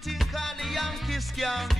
thing called the Yankee Skank.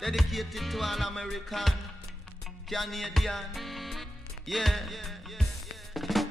Dedicated to all American, Canadian. Yeah.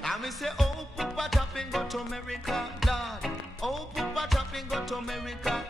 I me say, oh, Papa Chaplin go to America, Lord. Oh, Papa Chaplin go to America.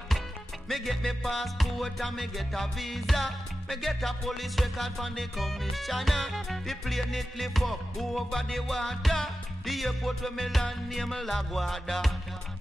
Me get me passport and me get a visa. Me get a police record from the commissioner. The plane it lift up over the water. The airport where me land name Laguardia.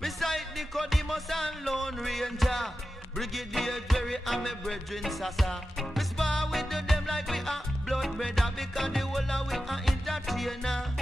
Beside Nicodemus and Lone Ranger. Brigadier Jerry and me brethren Sasa. Me spar with them like we are blood brother because the whole of we are entertainer.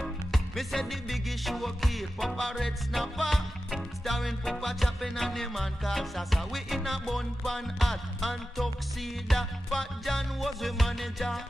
Me said the big issue oh, keep up a red snapper. Starring Papa Chaplin and the man called Sasa. We in a bun pan hat and tuxedo. Fat John was the manager.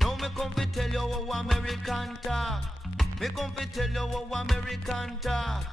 Now me come to tell you how American talk. Me come to tell you how American talk.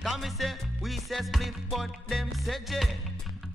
Come me say, we say split, but them say J.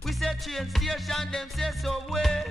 We say train station, them say so way.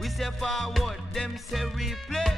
We say forward, them say replay.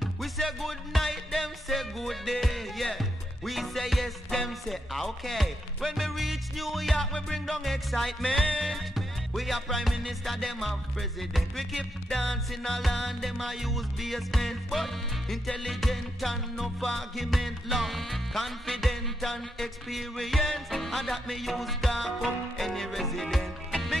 We say good night, them say good day, yeah. We say yes, them say okay. When we reach New York, we bring down excitement. We are prime minister, them have president. We keep dancing along, them a use basement. But intelligent and no argument, long, confident and experience. And that me use dark up any resident. Me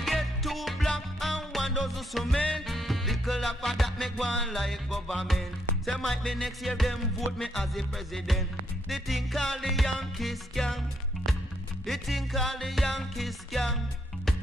get two black and one dozen cement. Little up of that make one like government. Say might be next year them vote me as a president. The thing called the Yankees Skank. The thing called the Yankees Skank.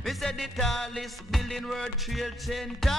Me say the tallest building World Trade Center.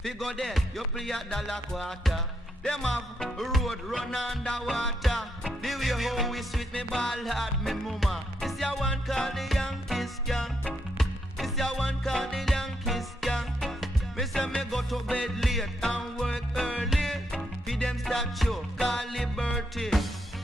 Figure there, you play at dollar quarter. Them have road run underwater. The way how we sweet me ball hard me mama. This ya one called the Yankee Skank. This ya one called the Yankee Skank. Me say me go to bed late and work early. Feed them statue, call liberty.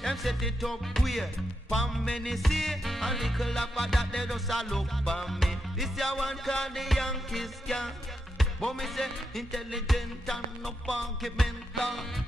Them set it up queer. Pam many see and little of that they just a look for me. Called the Yankees Skank. But me say intelligent and no argument,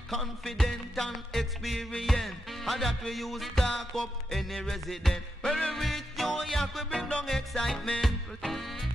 confident and experience. And that we use talk up any resident. When we reach New York, we bring down excitement.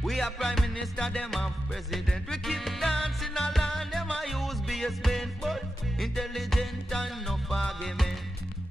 We are prime minister, them have president. We keep dancing along, them a use basement. But intelligent and no argument.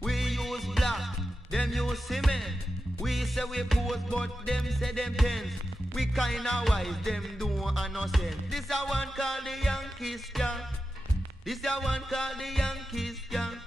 We use black, them use cement. We say we pose, but them say them tense. We kinda wise, them do innocent. This a one call the Yankees Skank. This a one called the Yankees Skank.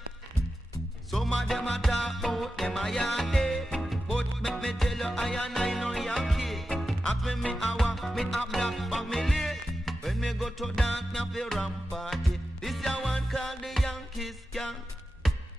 Some of them a talk about them a yardie, but make me tell you I and I no Yankee. After me a walk, me a black family. When me go to dance, me a fi ram party. This a one called the Yankees Skank.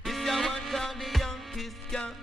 This a one called the Yankees Skank.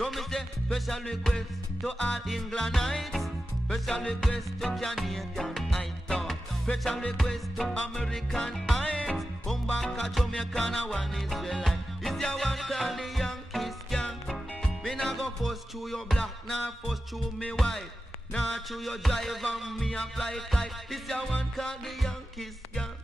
So me say special request to all Englandites. Special request to Canadian I thought. Special request to American Heights. Come back to Jamaican one Israelite. This ya one call the Yankees Skank. Me nah go force through your black, nah force through me white. Nah through your drive and me a fly kite. This ya one call the Yankees Skank.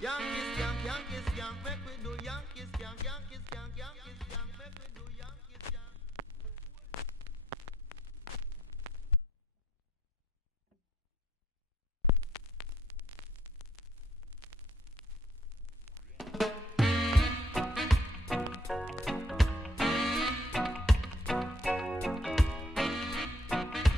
Yankees Skank, Yankees Skank, make we do Yankees Skank, Yankees Skank, Yankees Skank, make we